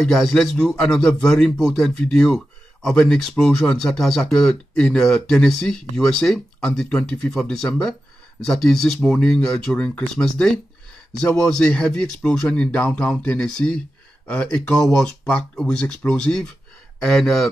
Hi guys, let's do another very important video of an explosion that has occurred in uh, Tennessee, USA on the 25th of December. That is this morning uh, during Christmas Day. There was a heavy explosion in downtown Tennessee. Uh, a car was packed with explosive and uh,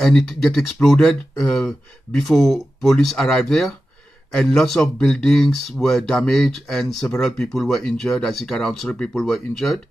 and it get exploded uh, before police arrived there. And lots of buildings were damaged and several people were injured. I think around three people were injured.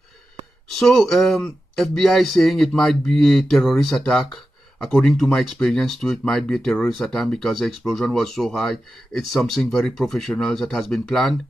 So um, FBI saying it might be a terrorist attack. According to my experience, too, it might be a terrorist attack because the explosion was so high. It's something very professional that has been planned.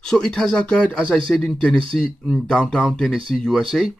So it has occurred, as I said, in Tennessee, in downtown Tennessee, USA.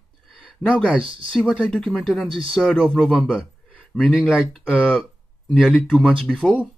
Now, guys, see what I documented on the 3rd of November, meaning like uh, nearly two months before.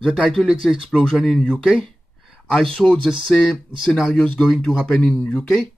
The title is Explosion in UK. I saw the same scenarios going to happen in UK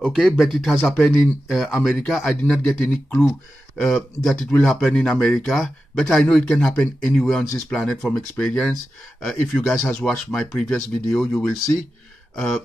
okay but it has happened in uh, america. I did not get any clue uh, that it will happen in america but i know it can happen anywhere on this planet from experience. Uh, if you guys has watched my previous video you will see uh,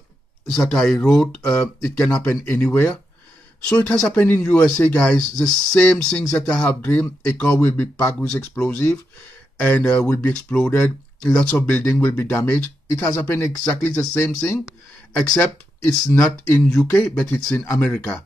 that i wrote uh, it can happen anywhere. So it has happened in usa guys. The same things that i have dreamed. A car will be packed with explosive and uh, will be exploded. Lots of building will be damaged. It has happened exactly the same thing except it's not in UK, but it's in America.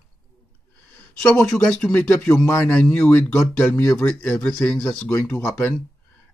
So I want you guys to make up your mind. I knew it. God tell me every everything that's going to happen.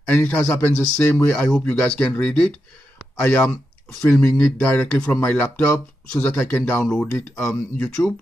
And it has happened the same way. I hope you guys can read it. I am filming it directly from my laptop so that I can download it on YouTube.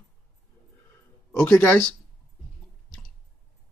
Okay, guys.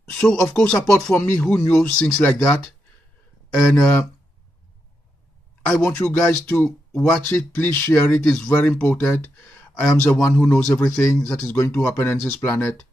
So, of course, apart from me, who knows things like that? And uh, I want you guys to watch it. Please share it. It's very important. I am the one who knows everything that is going to happen on this planet.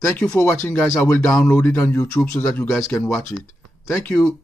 Thank you for watching, guys. I will download it on YouTube so that you guys can watch it. Thank you.